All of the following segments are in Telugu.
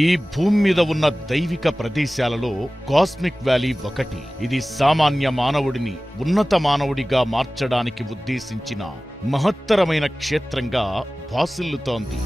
ఈ భూమి మీద ఉన్న దైవిక ప్రదేశాలలో కాస్మిక్ వ్యాలీ ఒకటి. ఇది సామాన్య మానవుడిని ఉన్నత మానవుడిగా మార్చడానికి ఉద్దేశించిన మహత్తరమైన క్షేత్రంగా భాసిల్లుతోంది.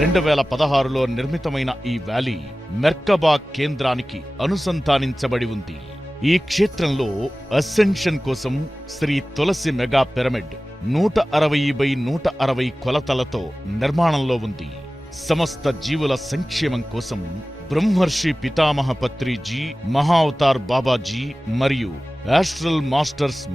రెండు వేల పదహారులో నిర్మితమైన ఈ వ్యాలీ మెర్కబా కేంద్రానికి అనుసంధానించబడి ఉంది. ఈ క్షేత్రంలో అసెన్షన్ కోసం శ్రీ తులసి మెగా పిరమిడ్ నూట అరవై బై నూట అరవై కొలతలతో నిర్మాణంలో ఉంది. సమస్త జీవుల సంక్షేమం కోసం బ్రహ్మర్షి పితామహ పత్రిజీ మహావతార్ బాబాజీ మరియు ఆస్ట్రల్ మాస్టర్స్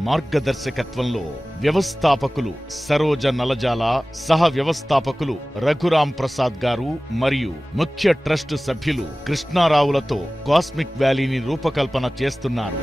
మార్గదర్శకత్వంలో వ్యవస్థాపకులు సరోజ నలజాల సహ వ్యవస్థాపకులు రఘురాం ప్రసాద్ గారు మరియు ముఖ్య ట్రస్ట్ సభ్యులు కృష్ణారావులతో కాస్మిక్ వ్యాలీని రూపకల్పన చేస్తున్నారు.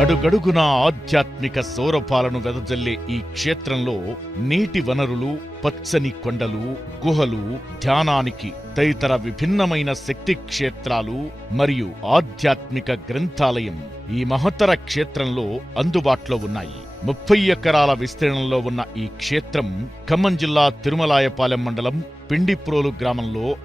అడుగడుగునా ఆధ్యాత్మిక సౌరభాలను వెదజల్లే ఈ క్షేత్రంలో నీటి వనరులు పచ్చని కొండలు గుహలు ధ్యానానికి తదితర విభిన్నమైన శక్తి క్షేత్రాలు మరియు ఆధ్యాత్మిక గ్రంథాలయం ఈ మహత్తర క్షేత్రంలో అందుబాటులో ఉన్నాయి. ముప్పై ఎకరాల విస్తీర్ణంలో ఉన్న ఈ క్షేత్రం ఖమ్మం జిల్లా తిరుమలాయపాలెం మండలం పిండిప్రోలు గ్రామంలో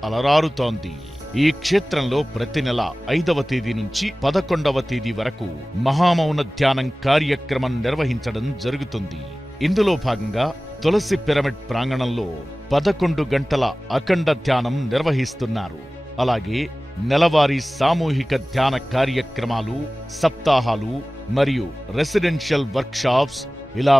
అలరారుతోంది. ఈ క్షేత్రంలో ప్రతి నెల ఐదవ తేదీ నుంచి పదకొండవ తేదీ వరకు మహామౌన ధ్యానం కార్యక్రమం నిర్వహించడం జరుగుతుంది. ఇందులో భాగంగా తులసి పిరమిడ్ ప్రాంగణంలో పదకొండు గంటల అఖండ ధ్యానం నిర్వహిస్తున్నారు. అలాగే నెలవారీ సామూహిక ధ్యాన కార్యక్రమాలు సప్తాహాలు మరియు రెసిడెన్షియల్ వర్క్షాప్స్ ఇలా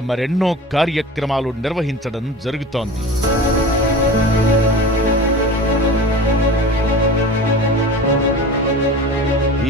మరెన్నో కార్యక్రమాలు నిర్వహించడం జరుగుతోంది.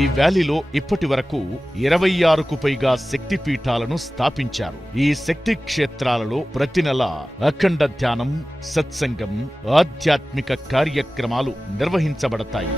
ఈ వ్యాలీలో ఇప్పటి వరకు ఇరవై ఆరుకు పైగా శక్తి పీఠాలను స్థాపించారు. ఈ శక్తి క్షేత్రాలలో ప్రతి నెల అఖండ ధ్యానం సత్సంగం ఆధ్యాత్మిక కార్యక్రమాలు నిర్వహించబడతాయి.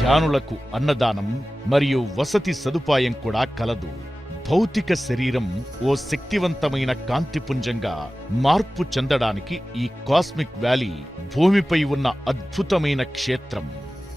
ధ్యానులకు అన్నదానం మరియు వసతి సదుపాయం కూడా కలదు. భౌతిక శరీరం ఓ శక్తివంతమైన కాంతిపుంజంగా మార్పు చెందడానికి ఈ కాస్మిక్ వ్యాలీ భూమిపై ఉన్న అద్భుతమైన క్షేత్రం.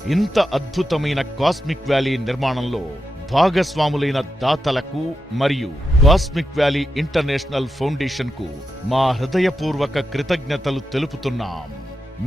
ఇంత అద్భుతమైన కాస్మిక్ వ్యాలీ నిర్మాణంలో భాగస్వాములైన దాతలకు మరియు కాస్మిక్ వ్యాలీ ఇంటర్నేషనల్ ఫౌండేషన్కు మా హృదయపూర్వక కృతజ్ఞతలు తెలుపుతున్నాం.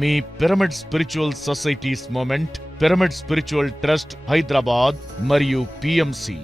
మీ pyramid spiritual societies movement pyramid spiritual trust Hyderabad మరియు పిఎంసి.